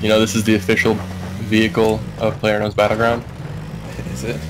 You know, this is the official vehicle of PlayerUnknown's Battleground. Is it?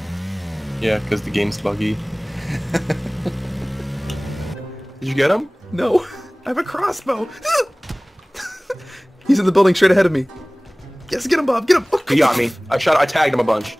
Yeah, because the game's buggy. Did you get him? No. I have a crossbow. He's in the building straight ahead of me. Yes, get him, Bob. Get him. Oh, He got me. I shot. I tagged him a bunch.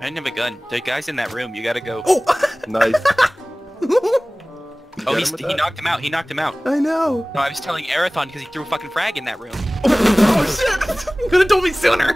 I didn't have a gun. The guy's in that room. You gotta go. Oh. Nice. Oh, he's, he that? knocked him out. He knocked him out. I know. No, I was telling Arathon because he threw a fucking frag in that room. Oh shit! You could have told me sooner.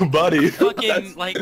Buddy, Fucking that's, like,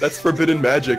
that's forbidden magic.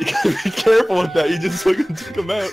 you gotta be careful with that. You just fucking took him out.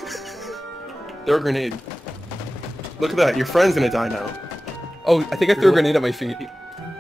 Throw a grenade. Look at that. Your friend's gonna die now. Oh, I think I threw a grenade at my feet.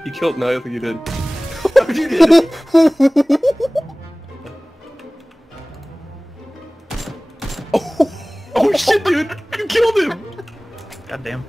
You killed. No, I don't think you did. you did. Shit, dude! You killed him. God Goddamn.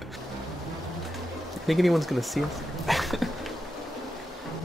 think anyone's gonna see us?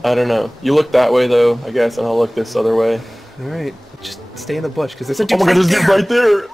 I don't know. You look that way though, I guess, and I'll look this other way. All right, just stay in the bush because there's a Oh dude my right god, there's there. dude right there!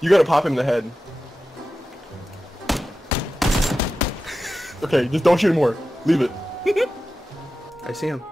You gotta pop him in the head. Okay, just don't shoot him more. Leave it. I see him.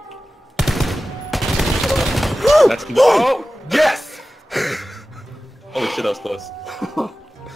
That's good. Oh! Yes! Holy shit, that was close.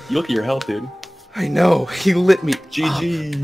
You look at your health, dude. I know. He lit me. GG.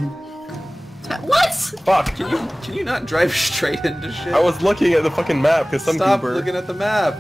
What? Fuck. Can you can you not drive straight into shit? I was looking at the fucking map because some Stop goober... looking at the map.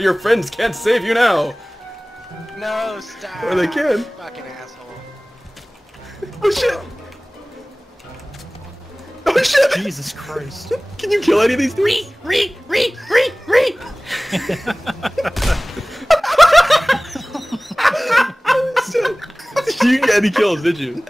Your friends can't save you now. No, stop. Or they can. Fucking asshole. Oh shit! Oh shit! Jesus Christ. Can you kill any of these dudes? Re, re, re, re. you didn't get any kills, did you?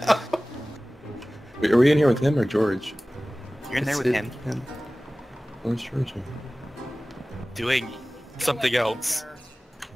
Wait, are we in here with him or George? you're in there with It's- him, Where's George? doing something else.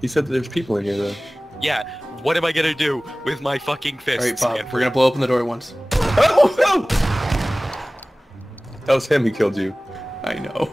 He said that there's people in here though. Yeah, what am I gonna do with my fucking All fists? right, Bob. We're gonna blow open the door once. Oh no! That was him who killed you. I know.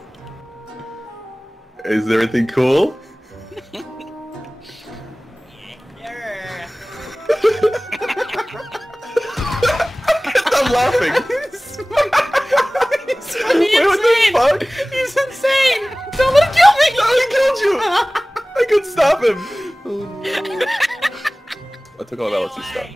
Is there anything cool? Stop laughing! He's fucking Wait, what the fuck? He's insane. Don't let him kill me. No, he killed you! I couldn't stop him! I took all that lets you stop.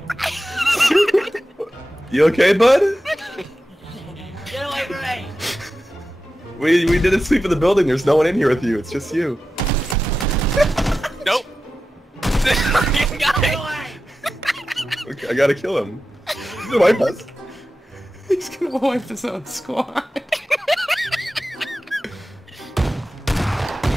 you okay, bud? We we didn't sleep in the building. There's no one in here with you. It's just you. Nope. Fucking guy. Okay, I gotta kill him. He's gonna wipe us. He's gonna wipe his own squad.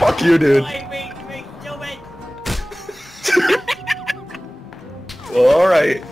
Fuck you, dude. Wait, wait, wait, kill. Well, all right.